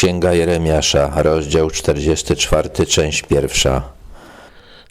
Księga Jeremiasza, rozdział 44, część pierwsza.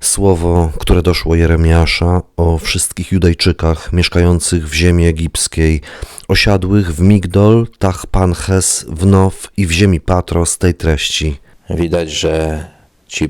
Słowo, które doszło Jeremiasza o wszystkich Judejczykach mieszkających w ziemi egipskiej, osiadłych w Migdol, Tachpanches, w Now i w ziemi Patros tej treści. Widać, że ci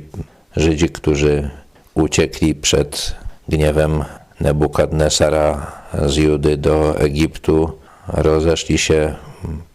Żydzi, którzy uciekli przed gniewem Nebukadnesara z Judy do Egiptu, rozeszli się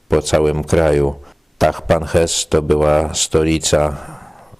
po całym kraju. Tachpanches to była stolica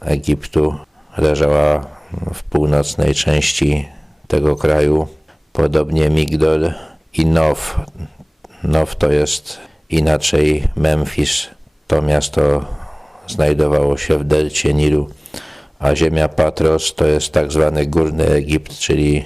Egiptu, leżała w północnej części tego kraju. Podobnie Migdol i Now. Now to jest inaczej Memphis. To miasto znajdowało się w delcie Nilu, a ziemia Patros to jest tak zwany Górny Egipt, czyli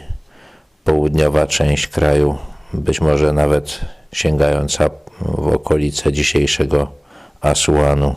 południowa część kraju, być może nawet sięgająca w okolice dzisiejszego Asuanu.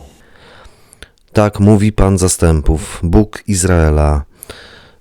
Tak mówi Pan zastępów, Bóg Izraela.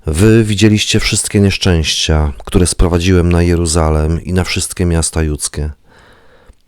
Wy widzieliście wszystkie nieszczęścia, które sprowadziłem na Jeruzalem i na wszystkie miasta judzkie.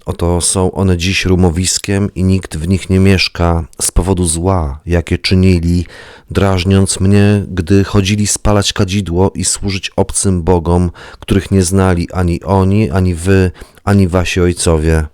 Oto są one dziś rumowiskiem i nikt w nich nie mieszka z powodu zła, jakie czynili, drażniąc mnie, gdy chodzili spalać kadzidło i służyć obcym bogom, których nie znali ani oni, ani wy, ani wasi ojcowie.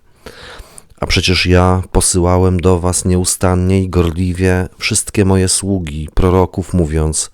A przecież ja posyłałem do was nieustannie i gorliwie wszystkie moje sługi, proroków, mówiąc: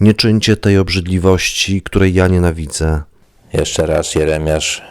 Nie czyńcie tej obrzydliwości, której ja nienawidzę. Jeszcze raz Jeremiasz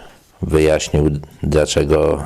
wyjaśnił, dlaczego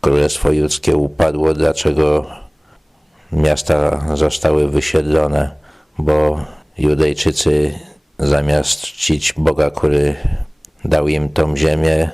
Królestwo Judzkie upadło, dlaczego miasta zostały wysiedlone, bo Judejczycy zamiast czcić Boga, który dał im tą ziemię,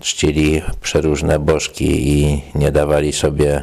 czcili przeróżne bożki i nie dawali sobie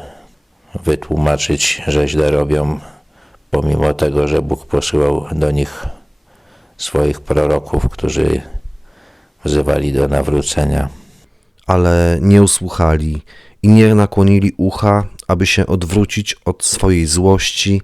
wytłumaczyć, że źle robią, pomimo tego, że Bóg posyłał do nich swoich proroków, którzy wzywali do nawrócenia. ale nie usłuchali i nie nakłonili ucha, aby się odwrócić od swojej złości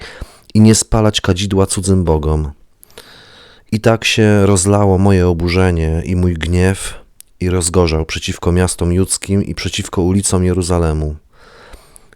i nie spalać kadzidła cudzym bogom. I tak się rozlało moje oburzenie i mój gniew i rozgorzał przeciwko miastom judzkim i przeciwko ulicom Jeruzalemu.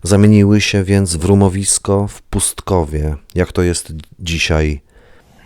Zamieniły się więc w rumowisko, w pustkowie, jak to jest dzisiaj.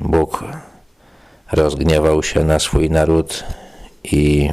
Bóg rozgniewał się na swój naród i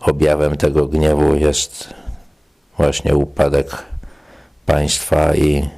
objawem tego gniewu jest właśnie upadek państwa i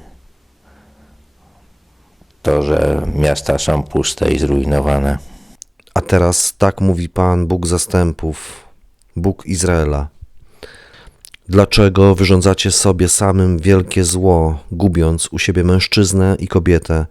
to, że miasta są puste i zrujnowane. A teraz tak mówi Pan, Bóg zastępów, Bóg Izraela. Dlaczego wyrządzacie sobie samym wielkie zło, gubiąc u siebie mężczyznę i kobietę,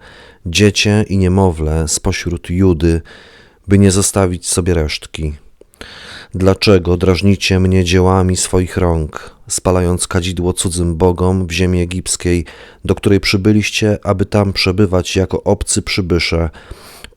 dziecię i niemowlę spośród Judy, by nie zostawić sobie resztki? Dlaczego drażnicie mnie dziełami swoich rąk, spalając kadzidło cudzym bogom w ziemi egipskiej, do której przybyliście, aby tam przebywać jako obcy przybysze,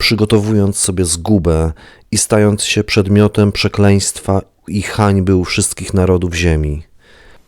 przygotowując sobie zgubę i stając się przedmiotem przekleństwa i hańby u wszystkich narodów ziemi?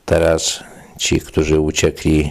Teraz ci, którzy uciekli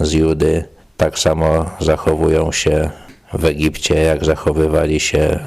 z Judy, tak samo zachowują się w Egipcie, jak zachowywali się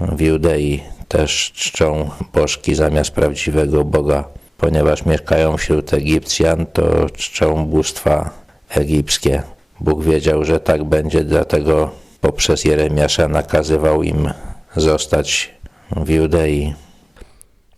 w Judei. Też czczą bożki zamiast prawdziwego Boga. Ponieważ mieszkają wśród Egipcjan, to czczą bóstwa egipskie. Bóg wiedział, że tak będzie, dlatego poprzez Jeremiasza nakazywał im zostać w Judei.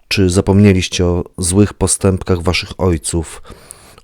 Czy zapomnieliście o złych postępkach waszych ojców,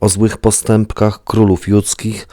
o złych postępkach królów judzkich,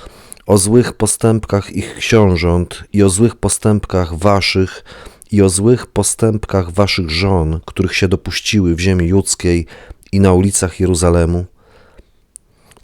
o złych postępkach ich książąt i o złych postępkach waszych i o złych postępkach waszych żon, których się dopuściły w ziemi judzkiej i na ulicach Jeruzalemu?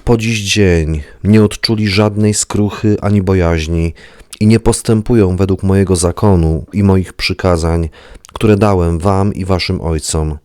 Po dziś dzień nie odczuli żadnej skruchy ani bojaźni i nie postępują według mojego zakonu i moich przykazań, które dałem wam i waszym ojcom.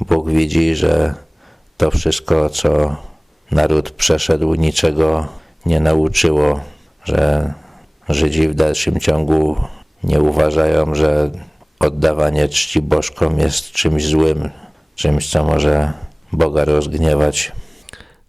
Bóg widzi, że to wszystko, co naród przeszedł, niczego nie nauczyło, że Żydzi w dalszym ciągu nie uważają, że oddawanie czci bożkom jest czymś złym, czymś, co może Boga rozgniewać.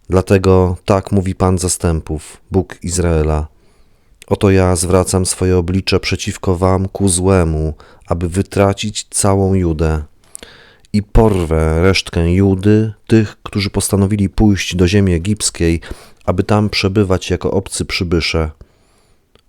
Dlatego tak mówi Pan zastępów, Bóg Izraela. Oto ja zwracam swoje oblicze przeciwko wam ku złemu, aby wytracić całą Judę. I porwę resztkę Judy, tych, którzy postanowili pójść do ziemi egipskiej, aby tam przebywać jako obcy przybysze.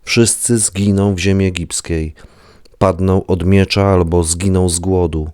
Wszyscy zginą w ziemi egipskiej, padną od miecza albo zginą z głodu.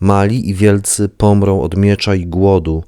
Mali i wielcy pomrą od miecza i głodu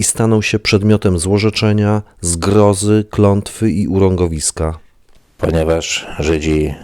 i staną się przedmiotem złorzeczenia, zgrozy, klątwy i urągowiska. ponieważ Żydzi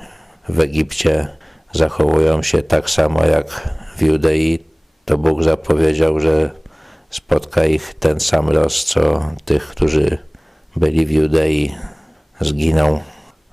w Egipcie zachowują się tak samo jak w Judei, to Bóg zapowiedział, że spotka ich ten sam los, co tych, którzy byli w Judei, zginą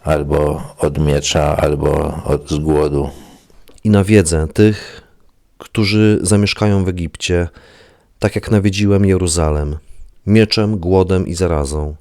albo od miecza, albo od z głodu. i nawiedzę tych, którzy zamieszkają w Egipcie, tak jak nawiedziłem Jeruzalem, mieczem, głodem i zarazą.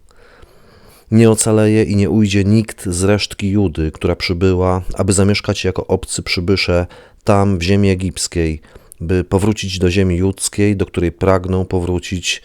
Nie ocaleje i nie ujdzie nikt z resztki Judy, która przybyła, aby zamieszkać jako obcy przybysze tam w ziemi egipskiej, by powrócić do ziemi judzkiej, do której pragną powrócić,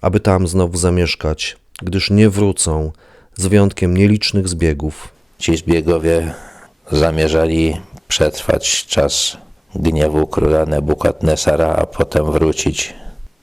aby tam znowu zamieszkać, gdyż nie wrócą, z wyjątkiem nielicznych zbiegów. Ci zbiegowie zamierzali przetrwać czas gniewu króla Nebukadnesara, a potem wrócić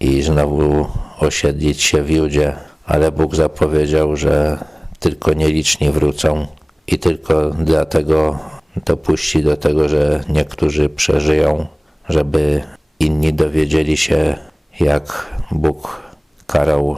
i znowu osiedlić się w Judzie. Ale Bóg zapowiedział, że tylko nieliczni wrócą i tylko dlatego dopuści do tego, że niektórzy przeżyją, żeby inni dowiedzieli się, jak Bóg karał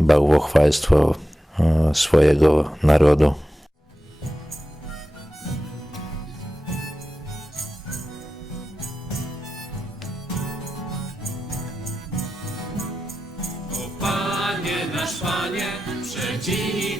bałwochwalstwo e, swojego narodu.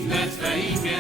Przedziwne Twe imię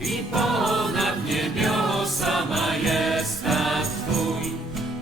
i ponad niebiosa majestat Twój.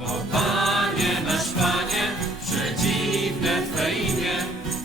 O Panie nasz Panie, przedziwne Twe imię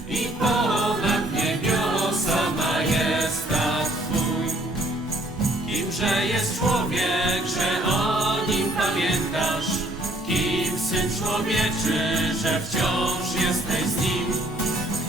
i ponad niebiosa majestat Twój. Kimże jest człowiek, że o nim pamiętasz? Kim syn człowieczy, że wciąż jesteś z nim?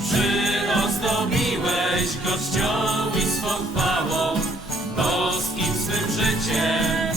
Przyozdobiłeś go czcią chwałą, boskim swym życiem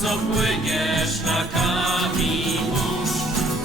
co płynie szlakami mórz.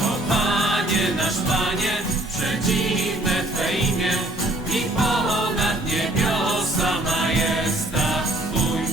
O Panie nasz Panie, przedziwne Twe imię i ponad niebiosa majestat Twój.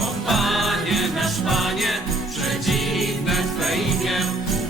O Panie nasz Panie, przedziwne Twe imię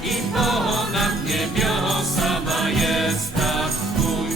i ponad niebiosa majestat Twój.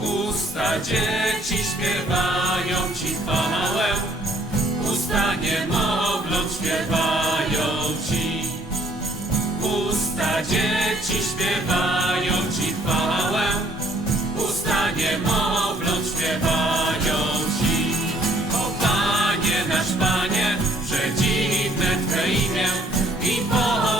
Usta dzieci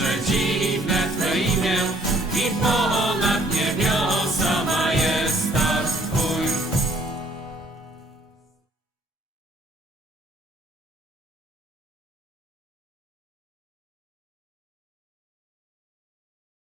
Panie, przedziwne Twe imię i ponad